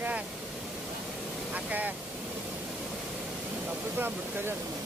akeh akeh tapi rambut kalian semua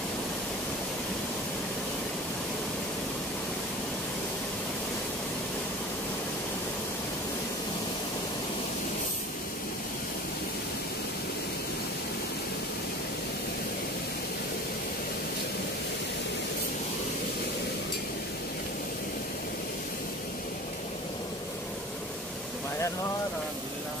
ayan ho alhamdulillah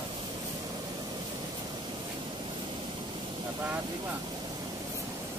Tata di ma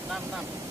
5 năm.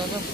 咱们走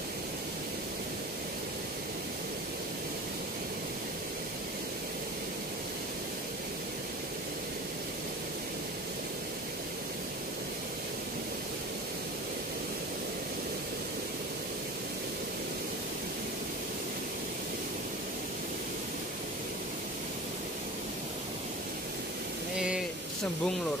sembung lur.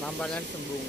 Mampalan sembung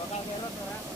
bakal merot orang. Ya,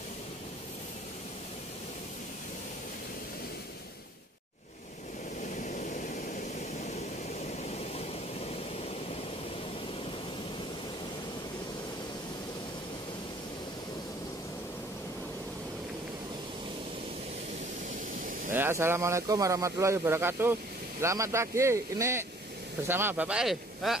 Assalamualaikum warahmatullahi wabarakatuh. Selamat pagi. Ini bersama Bapak eh, Pak.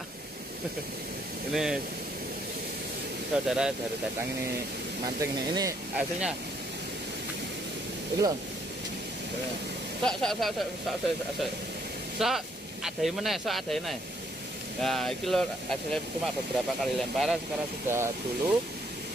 ini saudara dari datang ini mancing nih. Ini hasilnya. Ini loh. Sok sok sok sok sok sok sok. Sok sok ada yang mana? Sok ada yang mana? Nah, ini loh hasilnya cuma beberapa kali lemparan. Sekarang sudah dulu,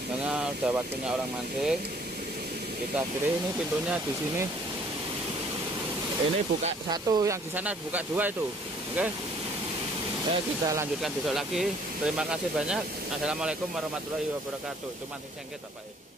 karena udah waktunya orang mancing. Kita kiri ini pintunya di sini ini buka satu yang di sana buka dua itu. Oke. Okay? eh, kita lanjutkan besok lagi. Terima kasih banyak. Assalamualaikum warahmatullahi wabarakatuh. Itu mancing sengket bapak ya